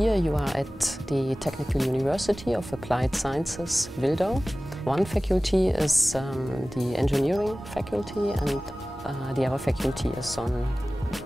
Here you are at the Technical University of Applied Sciences, Wildau. One faculty is um, the engineering faculty and uh, the other faculty is on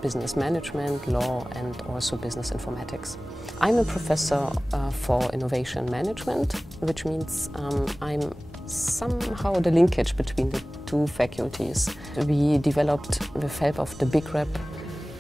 business management, law and also business informatics. I'm a professor uh, for innovation management, which means um, I'm somehow the linkage between the two faculties. We developed with help of the Big Rep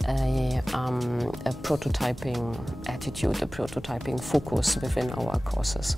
a, um, a prototyping attitude, a prototyping focus within our courses.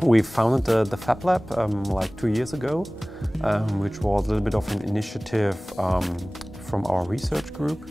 We founded the, the Fab Lab um, like two years ago, um, which was a little bit of an initiative um, from our research group.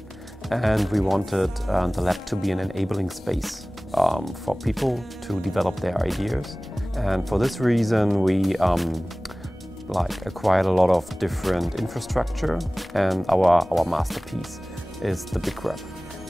And we wanted uh, the lab to be an enabling space um, for people to develop their ideas. And for this reason, we um, like acquired a lot of different infrastructure and our, our masterpiece is the Big Rep.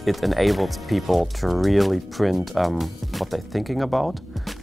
It enables people to really print um, what they're thinking about.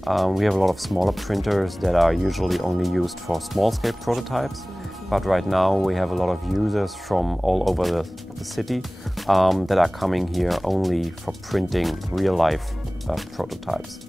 Um, we have a lot of smaller printers that are usually only used for small-scale prototypes, but right now we have a lot of users from all over the, the city um, that are coming here only for printing real-life uh, prototypes.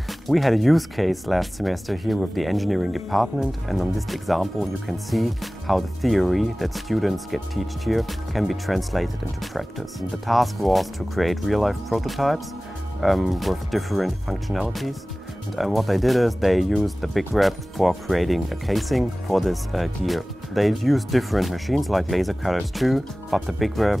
We had a use case last semester here with the engineering department and on this example you can see how the theory that students get taught here can be translated into practice. And the task was to create real-life prototypes um, with different functionalities. And, and, what they did is they used the Big Rep for creating a casing for this uh, gear. They used different machines like laser cutters too, but the Big Rep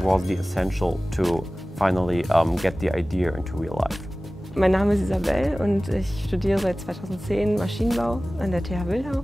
was the essential to finally um, get the idea into real life. Mein Name ist Isabel und ich studiere seit 2010 Maschinenbau an der TH Wildau.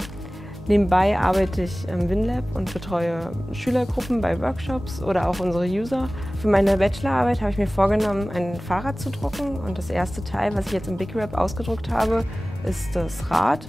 Nebenbei arbeite ich im WinLab und betreue Schülergruppen bei Workshops oder auch unsere User. Für meine Bachelorarbeit habe ich mir vorgenommen, ein Fahrrad zu drucken und das erste Teil, was ich jetzt im Big Rap ausgedruckt habe, ist das Rad.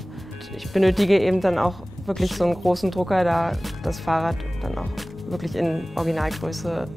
Ich benötige eben dann auch wirklich so einen großen Drucker, da das Fahrrad dann auch wirklich in Originalgröße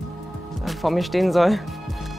äh, vor mir stehen soll.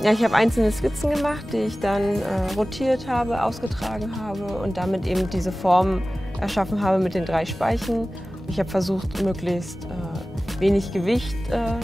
Ja, ich habe einzelne Skizzen gemacht, die ich dann äh, rotiert habe, ausgetragen habe und damit eben diese Form erschaffen habe mit den drei Speichen. Ich habe versucht, möglichst äh, wenig Gewicht äh,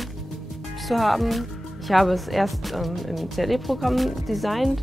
zu haben. Ich habe es erst ähm, im CAD-Programm designt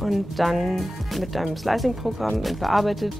und dann mit einem Slicing-Programm bearbeitet.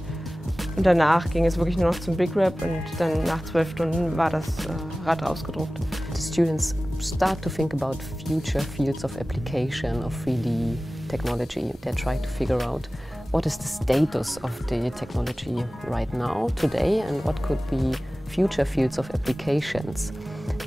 Und danach ging es wirklich nur noch zum Big Rap und dann nach zwölf Stunden war das äh, Rad ausgedruckt. The students start to think about future fields of application of 3D technology. They try to figure out what is the status of the technology right now, today, and what could be future fields of applications.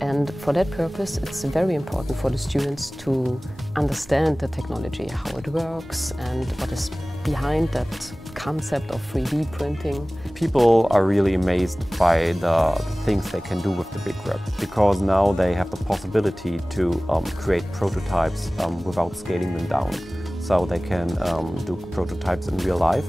And for that purpose, it's very important for the students to understand the technology, how it works, and what is behind that concept of 3D printing. People are really amazed by the, things they can do with the Big Rep because now they have the possibility to um, create prototypes um, without scaling them down. So they can um, do prototypes in real life,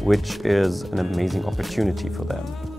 which is an amazing opportunity for them.